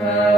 Uh,